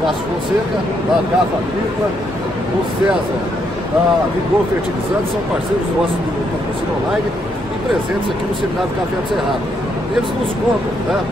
Cássio Fonseca, da Cafa Agrícola, o César, da Vigor Fertilizantes, são parceiros nossos do patrocínio online e presentes aqui no Seminário Café do Cerrado. Eles nos contam né,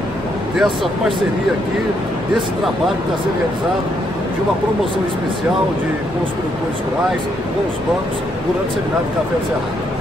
dessa parceria aqui, desse trabalho que está sendo realizado, de uma promoção especial de, com os produtores rurais, com os bancos, durante o Seminário Café do Cerrado.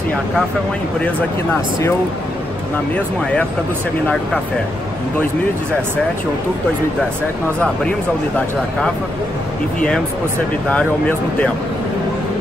Sim, a CAFA é uma empresa que nasceu na mesma época do Seminário do Café. Em 2017, outubro de 2017, nós abrimos a unidade da CAFA e viemos para o seminário ao mesmo tempo.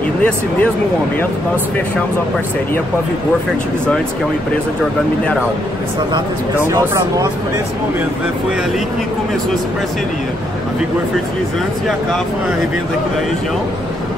E nesse mesmo momento nós fechamos uma parceria com a Vigor Fertilizantes, que é uma empresa de organo mineral. Essa data é especial então, nós... para nós por esse momento, né? Foi ali que começou essa parceria. A Vigor Fertilizantes e a CAFA revenda aqui da região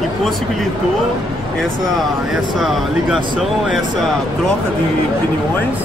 e possibilitou essa, essa ligação, essa troca de opiniões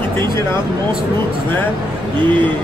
que tem gerado bons frutos, né? E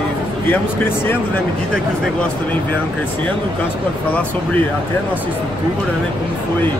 viemos crescendo, né? À medida que os negócios também vieram crescendo, o Cássio pode falar sobre até a nossa estrutura, né? Como foi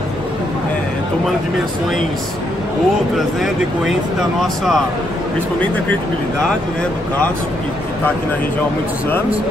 é, tomando dimensões outras, né? Decorrentes da nossa, principalmente da credibilidade, né? Do Cássio, que está aqui na região há muitos anos,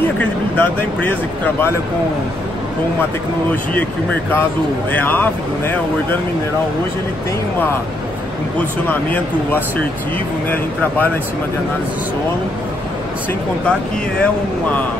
e a credibilidade da empresa que trabalha com com uma tecnologia que o mercado é ávido, né? O organo mineral hoje ele tem uma, um posicionamento assertivo, né? A gente trabalha em cima de análise de solo, sem contar que é uma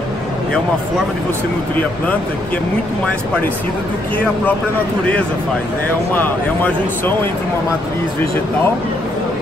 é uma forma de você nutrir a planta que é muito mais parecida do que a própria natureza faz. Né? É uma é uma junção entre uma matriz vegetal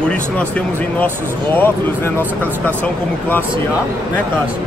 por isso nós temos em nossos rótulos, né, nossa classificação como classe A, né, Cássio?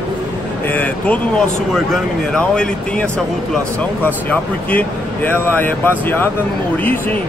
É, todo o nosso organo mineral ele tem essa rotulação classe A porque ela é baseada numa origem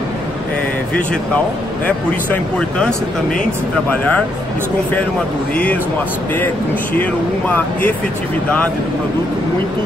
é, vegetal, né? por isso a importância também de se trabalhar. Isso confere uma dureza, um aspecto, um cheiro, uma efetividade do produto muito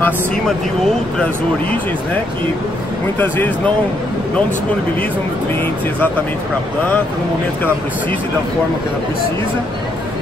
acima de outras origens, né? que muitas vezes não, não disponibilizam nutrientes exatamente para a planta, no momento que ela precisa e da forma que ela precisa.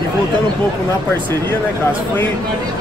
E voltando um pouco na parceria, né, Cássio, foi,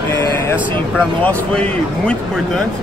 é, assim, para nós foi muito importante,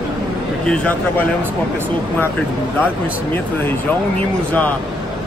porque já trabalhamos com uma pessoa com uma credibilidade, conhecimento da região, unimos a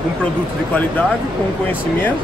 um produto de qualidade com conhecimento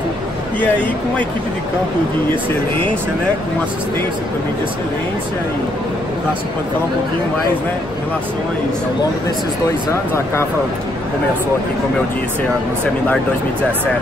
e aí com uma equipe de campo de excelência, né, com assistência também de excelência e o Cássio pode falar um pouquinho mais, né, em relação a isso. Ao longo desses dois anos, a CAFA começou aqui, como eu disse, no seminário de 2017,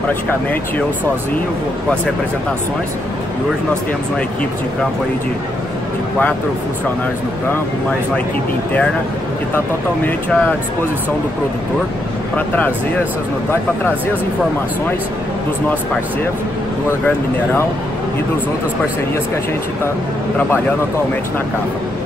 praticamente eu sozinho com as representações. E hoje nós temos uma equipe de campo aí de, de quatro funcionários no campo, mais uma equipe interna que está totalmente à disposição do produtor para trazer essas novidades, para trazer as informações dos nossos parceiros, do organo mineral e das outras parcerias que a gente está trabalhando atualmente na capa.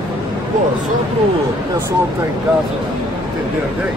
Bom, só para o pessoal que está em casa entender bem,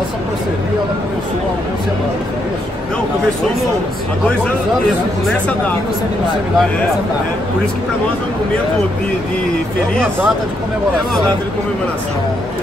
essa parceria ela começou há algumas semanas, é isso? Não, começou há dois anos, há dois anos, anos né? nessa data. No seminário, é, nessa data. É, por isso que para nós é um momento de, de feliz. É uma data de comemoração. É uma data de comemoração.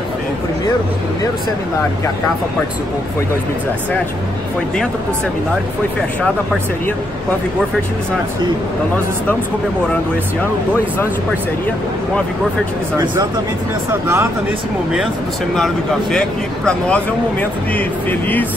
É. O primeiro, o primeiro seminário que a CAFA participou, que foi em 2017, foi dentro do seminário que foi fechada a parceria com a Vigor Fertilizantes. Sim. Então nós estamos comemorando esse ano dois anos de parceria com a Vigor Fertilizantes. Exatamente nessa data, nesse momento do Seminário do Café, que para nós é um momento de feliz,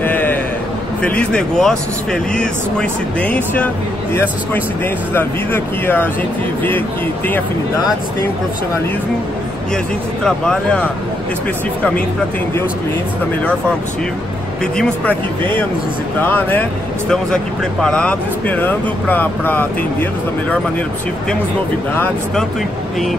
é, feliz negócios, feliz coincidência e essas coincidências da vida que a gente vê que tem afinidades, tem um profissionalismo e a gente trabalha especificamente para atender os clientes da melhor forma possível Pedimos para que venham nos visitar, né? Estamos aqui preparados, esperando para atendê-los da melhor maneira possível. Temos novidades, tanto em, em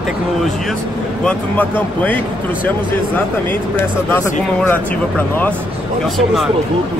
tecnologias quanto numa campanha que trouxemos exatamente para essa data comemorativa para nós. Quais é são os produtos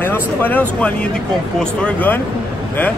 é, Nós trabalhamos com a linha de composto orgânico, né?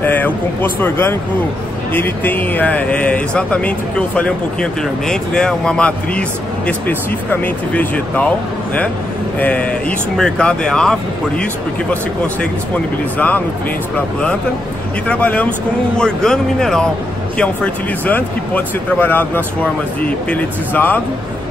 É, o composto orgânico ele tem é, é, exatamente o que eu falei um pouquinho anteriormente, né? Uma matriz especificamente vegetal, né? É, isso o mercado é ávido por isso, porque você consegue disponibilizar nutrientes para a planta e trabalhamos com o organo mineral, que é um fertilizante que pode ser trabalhado nas formas de peletizado,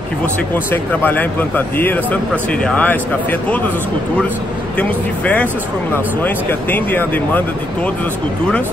que você consegue trabalhar em plantadeiras, tanto para cereais, café, todas as culturas. Temos diversas formulações que atendem à demanda de todas as culturas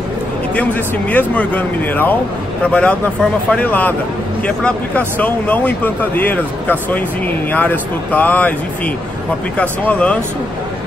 e temos esse mesmo organo mineral trabalhado na forma farelada, que é para aplicação não em plantadeiras, aplicações em áreas totais, enfim, uma aplicação a lanço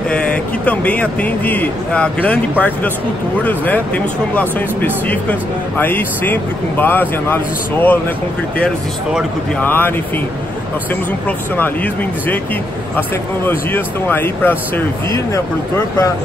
é, que também atende a grande parte das culturas, né? Temos formulações específicas, aí sempre com base em análise de solo, né? com critérios histórico de área, enfim. Nós temos um profissionalismo em dizer que as tecnologias estão aí para servir né, ao produtor, para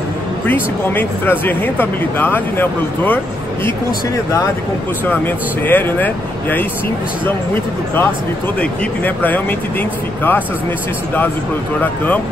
principalmente trazer rentabilidade né, ao produtor e com seriedade, com posicionamento sério, né? E aí sim precisamos muito do CASA, de toda a equipe, né, para realmente identificar essas necessidades do produtor a campo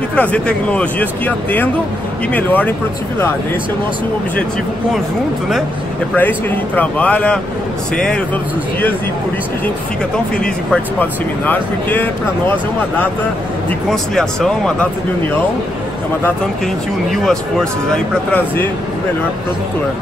e trazer tecnologias que atendam e melhorem produtividade. Esse é o nosso objetivo conjunto, né? É para isso que a gente trabalha sério todos os dias e por isso que a gente fica tão feliz em participar do seminário, porque para nós é uma data de conciliação, uma data de união, é uma data onde a gente uniu as forças aí para trazer o melhor para o produtor.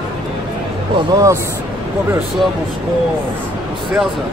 Bom, nós conversamos com o César,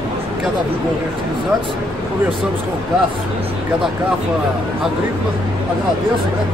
que é da Vigor Fertilizantes, conversamos com o Cássio, que é da CAFA Agrícola. Agradeço, né?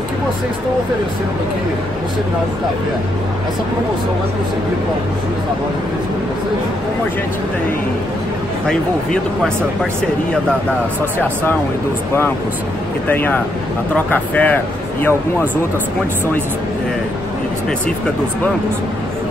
O que vocês estão oferecendo aqui no Seminário do Café? Essa promoção vai prosseguir por alguns dias na loja de vocês? Como a gente tem está envolvido com essa parceria da, da, associação e dos bancos, que tem a, a troca-fé e algumas outras condições é, específicas dos bancos,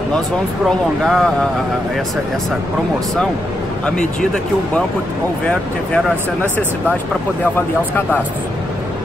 nós vamos prolongar a, a, essa, essa promoção à medida que o banco houver tiver essa necessidade para poder avaliar os cadastros.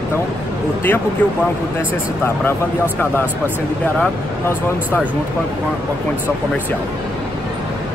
Então, o tempo que o banco necessitar para avaliar os cadastros para ser liberado, nós vamos estar junto com a, com a, com a condição comercial.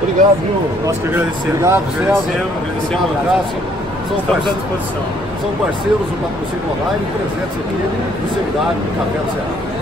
Obrigado, viu? Nós que agradecemos. Obrigado, César. Agradecemos, Cássio. São Estamos à parceiros, disposição. são parceiros do Patrocínio Online presentes aqui no seminário do Café do Ceará.